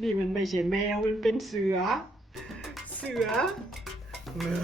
นี่มันไม่ใช่แมว มันเป็นเสือ เสือเอ้ย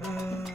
เอ้ย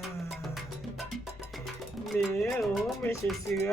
แมวไม่ใช่เสือ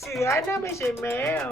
เสือนะไม่ใช่แมว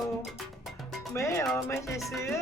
แมวไม่ใช่เสือ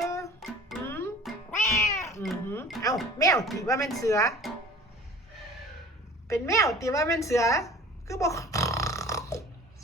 อืมอือหือเอ้าแมวตีว่าเป็นเสือ เป็นแมวตีว่าเป็นเสือ คือบอก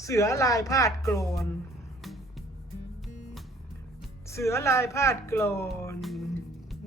เสือลายพาดโกรนเสือลายพาดโกรน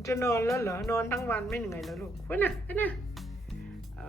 จะนอนแล้วเหรอนอนทั้งวันไม่เหนื่อยแล้วลูกวะนะวะนะโอ้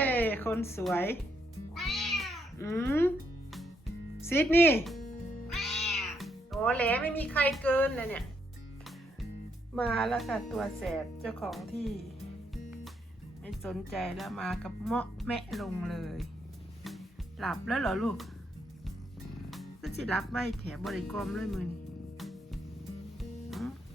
ยคนสวย อืมซิดนี่โอ้แหลไม่มีใครเกินเลยเนี่ย มาแล้วค่ะตัวแสบเจ้าของที่ ไม่สนใจแล้วมากับเมาะแมะลงเลย หลับแล้วเหรอลูกก็สิรับไว้แถมบริกรมเลยมือนี่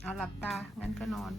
เอาหลับตา งั้นก็นอน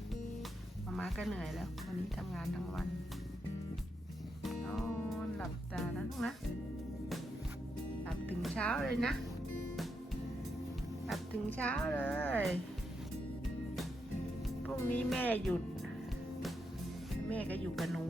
มามาก็เหนื่อยแล้ว วันนี้ทำงานทั้งวัน นอนหลับตานะลูกนะ หลับถึงเช้าเลยนะ หลับถึงเช้าเลย พรุ่งนี้แม่หยุด แม่ก็อยู่กับหนู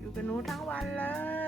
อยู่กับหนูทั้งวันเลย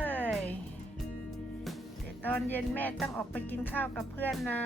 แต่ตอนเย็นแม่ต้องออกไปกินข้าวกับเพื่อนนะ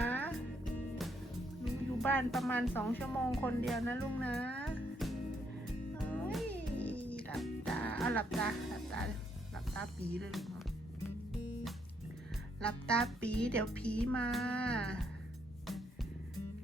หนูอยู่บ้านประมาณสองชั่วโมงคนเดียวนะลุงนะเอ้ยหลับตาเอาหลับตาหลับตาหลับตาปีเลยลูกหลับตาปีเดี๋ยวผีมา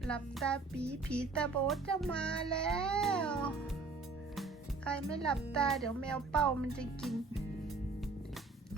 หลับตาปีผีตาโบทจะมาแล้ว ใครไม่หลับตาเดี๋ยวแมวเป้ามันจะกิน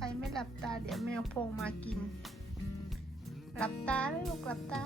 ใครไม่หลับตาเดี๋ยวแมวโพงมากิน หลับตาแล้วลูกหลับตา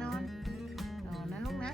นอน นอนนะลูกนะ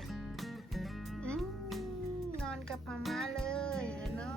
อนอนกับมาม่าเลยนอ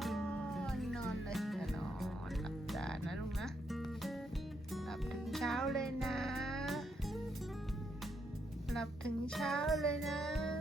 นนอนเลยนอนหลับตานะลูกนะ หลับถึงเช้าเลยนะ หลับถึงเช้าเลยนะ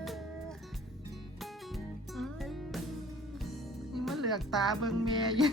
ลือกตาเบิ่งแม่อยู่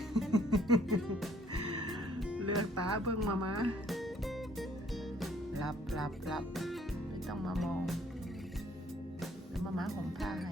เหลือกตาเบิ่งมามาหลับหลับหลับไม่ต้องมามองแล้วมามาของผ้าให้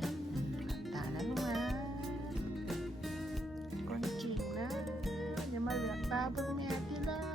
หลับตาแล้วลูกนะคนจริงนะ อย่ามาเหลือกตาเบิ่งแม่พี่ล่ะ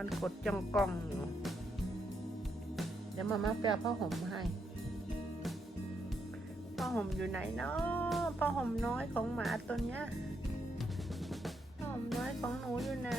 อนกดจ้องกล้องอยู่ เดี๋ยวมาม่าแปลผ้าห่มให้ผ้าห่มอยู่ไหนเนาะผ้าห่มน้อยของหมาตัวเนี้ยผ้าห่มน้อยของหนูอยู่ไหน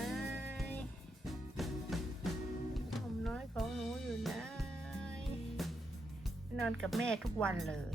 ผ้าห่มน้อยของหนูอยู่ไหนนอนกับแม่ทุกวันเลย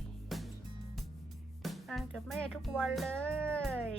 นอนกับแม่ทุกวันเลย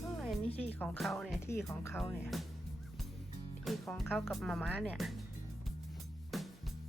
เฮ้ยนี่ที่ของเขาเนี่ยที่ของเขาเนี่ย ที่ของเขากับมาม่าเนี่ย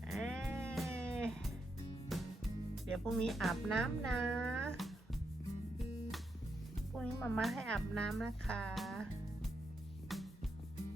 เเดี๋ยวพรุ่งนี้อาบน้ำนะ พรุ่งนี้มาม่าให้อาบน้ำนะคะ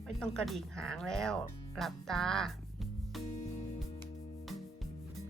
ไม่ต้องกระดิกหางแล้ว หลับตา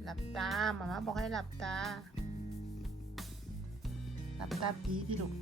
หลับตา มาม่าบอกให้หลับตา หลับตาผีที่ลูก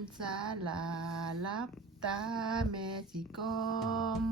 นอนสาลาลับตาแม่สิกอม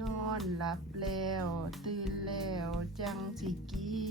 นอนหลับแล้ว ตื่นแล้วจังสิกิ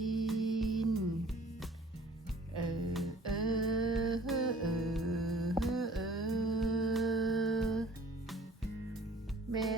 น เออเออเออเออเออแม่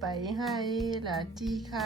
ไปให้ละจีใคร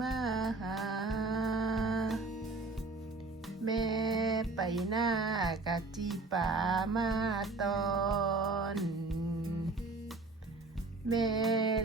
มาหา หน้ากะจีป่ามาตอนแม่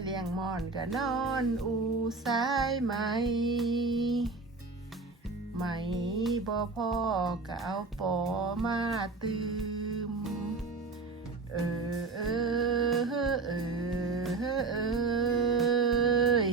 เลี้ยงมอนก็นอนอูซ้ายไหม ไหมบ่พ่อก็เอาปอมาตืม เออเออเออเออเออ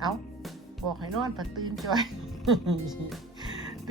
เอาบอกให้นอนผัดตื่นจอย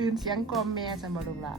ตื่นเสียงกล่อมแม่สมบูรุละ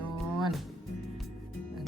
นอน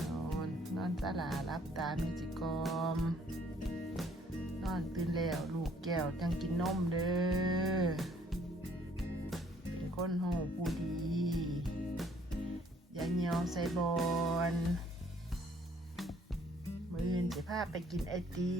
นอนนอนสลารับตามีจิกอมนอนตื่นแล้วลูกแก้วจังกินนมเด้อเป็นคนโหผู้ดีอย่าเหี่ยวใส่บอลมือนสิพาไปกินไอติ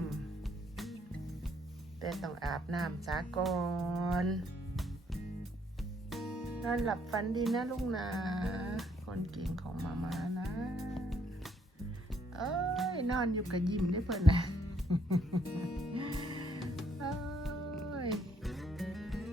มแต่ต้องอาบน้ำซะก่อน นอนหลับฝันดีนะลุงนะ คนเก่งของมามานะ เอ้ย นอนอยู่กับยิ้มได้เพิ่นนะเอ้ย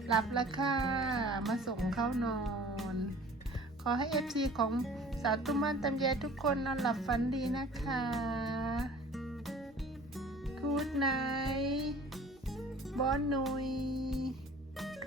หลับล้วค่ะ มาส่งเข้านอน ขอให้เอฟซีของสาวตุ้มบ้านตำแยทุกคนนอนหลับฝันดีนะคะกูดไนบอนนุย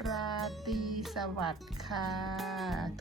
ราตรีสวัสดิ์ค่ะ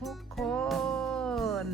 ทุกคน